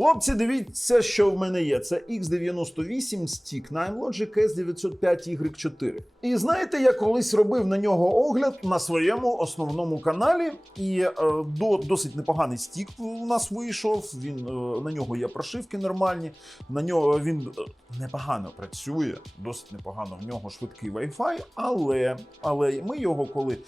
Хлопці, дивіться, що в мене є. Це X98 Stick NineLogic S905Y4. І знаєте, я колись робив на нього огляд на своєму основному каналі, і е, до, досить непоганий стік у нас вийшов. Він е, на нього є прошивки нормальні. На нього він е, непогано працює, досить непогано. В нього швидкий Wi-Fi, але, але ми його коли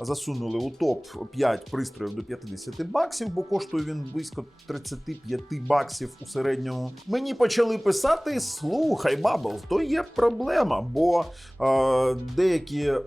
засунули у топ 5 пристроїв до 50 баксів, бо коштує він близько 35 баксів у середньому. Мені почали писати: слухай, Бабл, то є проблема, бо е, деякі е,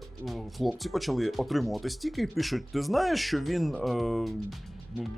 хлопці почали отримувати стіки і пишуть: ти знаєш, що він. Е,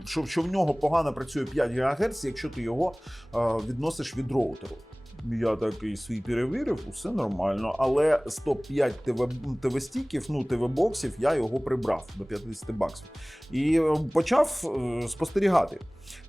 що, що в нього погано працює 5 ГГц, якщо ти його е, відносиш від роутеру. Я такий свій перевірив, усе нормально. Але з топ-5 ТВ, ТВ-стіків, ну ТВ-боксів, я його прибрав до 50 баксів. І е, почав е, спостерігати.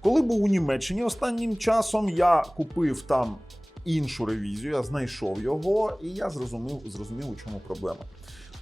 Коли був у Німеччині останнім часом, я купив там іншу ревізію, я знайшов його, і я зрозумів, зрозумів, у чому проблема.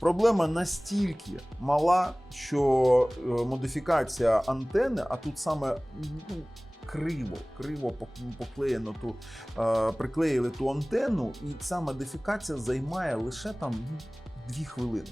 Проблема настільки мала, що е, модифікація антени, а тут саме ну, криво, криво поклеєно ту, приклеїли ту антенну, і ця модифікація займає лише там ну, дві хвилини.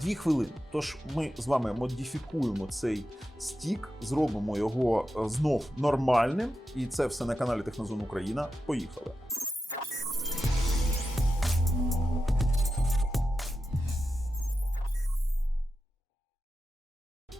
Дві хвилини. Тож ми з вами модифікуємо цей стік, зробимо його е, знов нормальним, і це все на каналі Технозон Україна. Поїхали.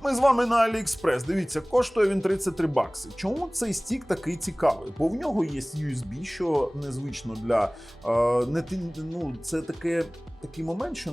Ми з вами на AliExpress. Дивіться, коштує він 33 бакси. Чому цей стік такий цікавий? Бо в нього є USB, що незвично для е, не ну, це таке, такий момент, що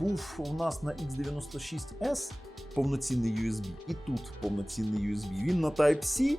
був у нас на X96S повноцінний USB, і тут повноцінний USB. Він на Type-C.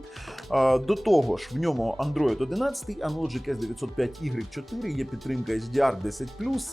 До того ж, в ньому Android 11, Analogic S905Y4, є підтримка HDR 10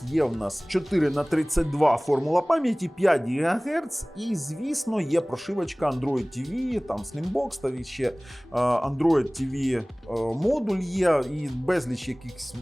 є в нас 4 на 32 формула пам'яті, 5 ГГц, і, звісно, є прошивочка Android TV, там Slimbox, та ще Android TV модуль є, і безліч якихось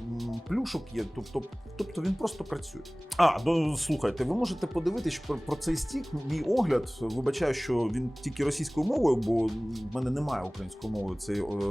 плюшок є. Тобто, тобто він просто працює. А, до, слухайте, ви можете подивитись про, про цей стік. Мій огляд. Вибачаю, що він тільки російською мовою, бо в мене немає української мови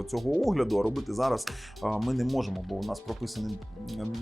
цього огляду. А робити зараз ми не можемо, бо у нас прописаний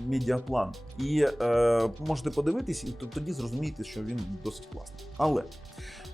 медіаплан. І е, можете подивитись, і тоді зрозумієте, що він досить класний. Але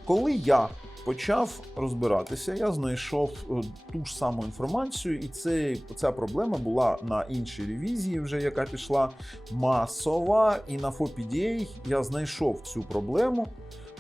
коли я почав розбиратися, я знайшов е, ту ж саму інформацію, і цей, ця проблема була на іншій ревізії, вже яка пішла масова. І на FOPDA я знайшов цю проблему.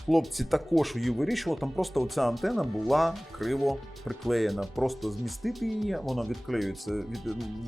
Хлопці також її вирішували. Там просто оця антена була криво приклеєна. Просто змістити її, вона відклеюється. Від,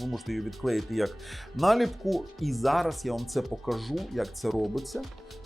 ви можете її відклеїти як наліпку. І зараз я вам це покажу, як це робиться.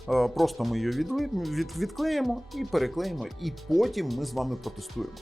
Е, Просто ми її відли- від, відклеїмо і переклеїмо, і потім ми з вами протестуємо.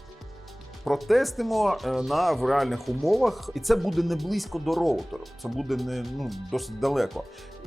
Протестимо е, на в реальних умовах, і це буде не близько до роутеру. Це буде не ну досить далеко.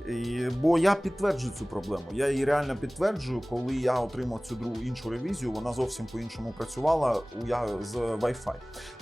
І, бо я підтверджую цю проблему. Я її реально підтверджую, коли я отримав цю другу іншу ревізію. Вона зовсім по-іншому працювала у я з Wi-Fi.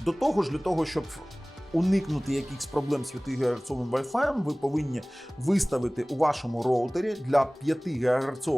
До того ж, для того, щоб уникнути якихось проблем з 5 ГГц Wi-Fi, ви повинні виставити у вашому роутері для 5 ГГц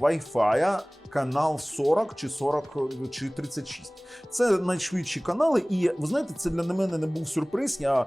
Wi-Fi канал 40 чи 40 чи 36. Це найшвидші канали, і ви знаєте, це для мене не був сюрприз. Я е,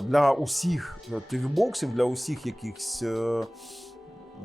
для усіх TV-боксів, для усіх якихось.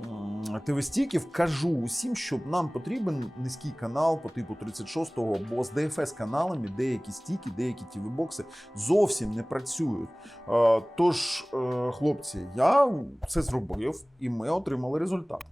М, ТВ-стіків кажу усім, що нам потрібен низький канал по типу 36-го, бо з DFS-каналами деякі стіки, деякі TV-бокси зовсім не працюють. Е, Тож, е, хлопці, я це зробив і ми отримали результат.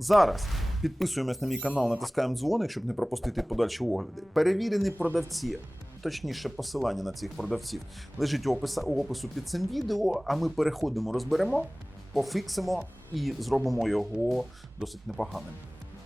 Зараз підписуємось на мій канал, натискаємо дзвоник, щоб не пропустити подальші огляди. Перевірені продавці, точніше, посилання на цих продавців лежить у опису під цим відео. А ми переходимо, розберемо, пофіксимо і зробимо його досить непоганим.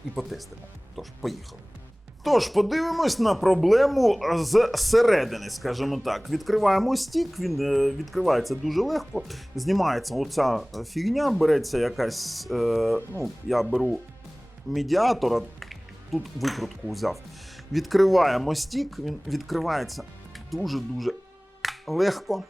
І потестимо. Тож, поїхали. Тож, подивимось на проблему з середини, скажімо так. Відкриваємо стік, він е, відкривається дуже легко. Знімається оця фігня, береться якась. е, ну, я беру медіатора, тут викрутку взяв. Відкриваємо стік, він відкривається дуже-дуже легко.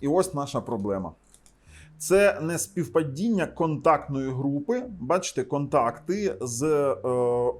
І ось наша проблема. Це не співпадіння контактної групи. Бачите, контакти з е,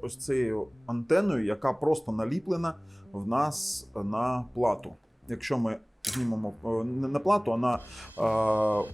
ось цією антеною, яка просто наліплена в нас на плату. якщо ми знімемо е, не на плату, а на, е,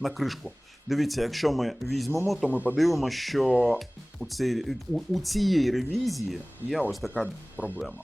на кришку. Дивіться, якщо ми візьмемо, то ми подивимося, що у, цій, у, у цієї ревізії є ось така проблема.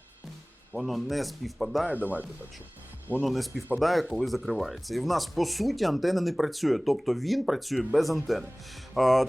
Воно не співпадає, давайте так, щоб воно не співпадає, коли закривається. І в нас по суті антена не працює, тобто він працює без антени.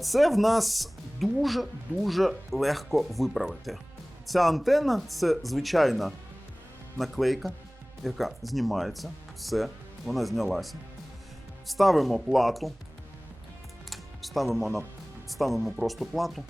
Це в нас дуже дуже легко виправити. Ця антена це звичайна наклейка, яка знімається. Все, вона знялася. Ставимо плату. Ставимо, на, ставимо просто плату.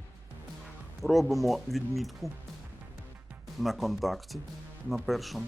Робимо відмітку на контакті на першому.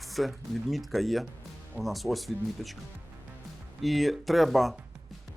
Все, відмітка є. У нас ось відміточка. І треба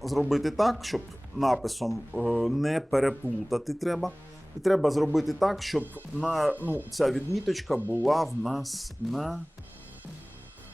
зробити так, щоб написом е, не переплутати треба. І треба зробити так, щоб на, ну, ця відміточка була в нас на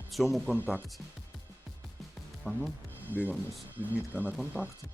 цьому контакті. А ну, дивимось, відмітка на контакті.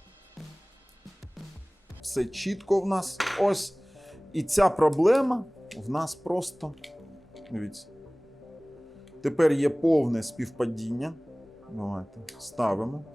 Все чітко в нас. Ось. І ця проблема в нас просто. Дивіться. Тепер є повне співпадіння. Давайте ставимо.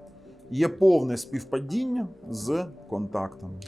Є повне співпадіння з контактами.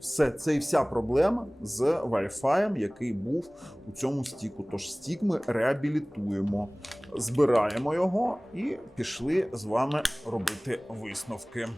Все, це і вся проблема з Wi-Fi, який був у цьому стіку. Тож стік ми реабілітуємо, збираємо його і пішли з вами робити висновки.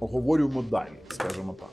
Оговорюємо далі, скажімо так.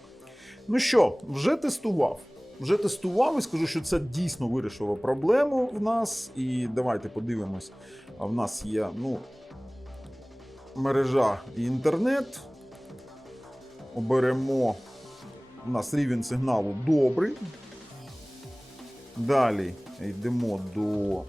Ну що, вже тестував. Вже тестував і скажу, що це дійсно вирішило проблему в нас. І давайте подивимось. В нас є ну, мережа і інтернет. Оберемо. У нас рівень сигналу добрий. Далі йдемо до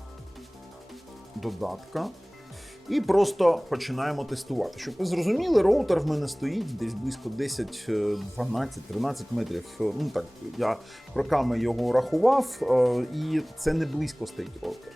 додатка. І просто починаємо тестувати. Щоб ви зрозуміли, роутер в мене стоїть десь близько 10, е, 12, 13 метрів. Е, Ну так, я роками його рахував, е, і це не близько стоїть роутер.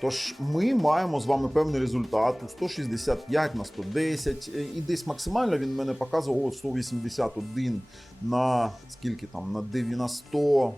Тож ми маємо з вами певний результат у 165 на 110, е, і десь максимально він мене показував 181 на скільки там на 90.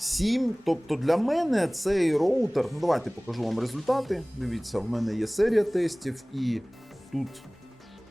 7. Тобто для мене цей роутер. Ну давайте покажу вам результати. Дивіться, в мене є серія тестів, і тут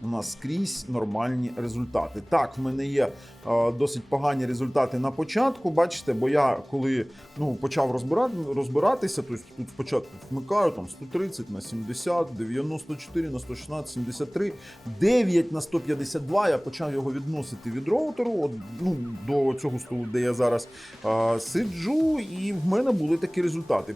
у нас скрізь нормальні результати. Так, в мене є е, досить погані результати на початку. Бачите, бо я коли ну, почав розбирати, розбиратися, тобто тут спочатку вмикаю там 130 на 70, 94 на 116, 73, 9 на 152. Я почав його відносити від роутеру от, ну, до цього столу, де я зараз е, сиджу, і в мене були такі результати.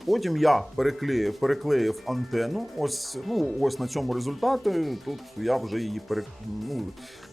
Потім я переклеїв, переклеїв антенну. Ось, ну, ось на цьому результаті. Тут я вже пере, ну,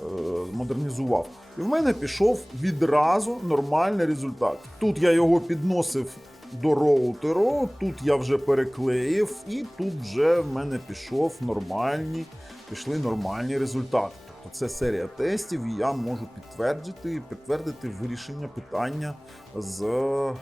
е, модернізував. І в мене пішов відразу нормальний результат. Тут я його підносив до роутеру, тут я вже переклеїв, і тут вже в мене пішов нормальні, пішли нормальні результати. Тобто це серія тестів, і я можу підтвердити, підтвердити вирішення питання з е,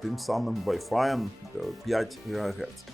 тим самим Wi-Fi 5 ГГц.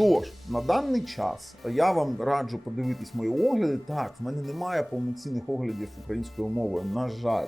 Тож, на даний час я вам раджу подивитись мої огляди. Так, в мене немає повноцінних оглядів українською мовою, на жаль.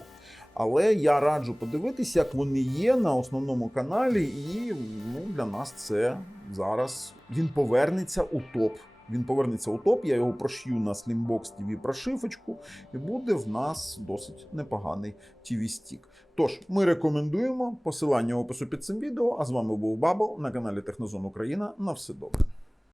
Але я раджу подивитись, як вони є на основному каналі, і ну, для нас це зараз він повернеться у топ. Він повернеться у топ, я його прошью на Slimbox TV прошивочку, і буде в нас досить непоганий TV стік. Тож, ми рекомендуємо посилання в опису під цим відео. А з вами був Бабл на каналі Технозон Україна. На все добре.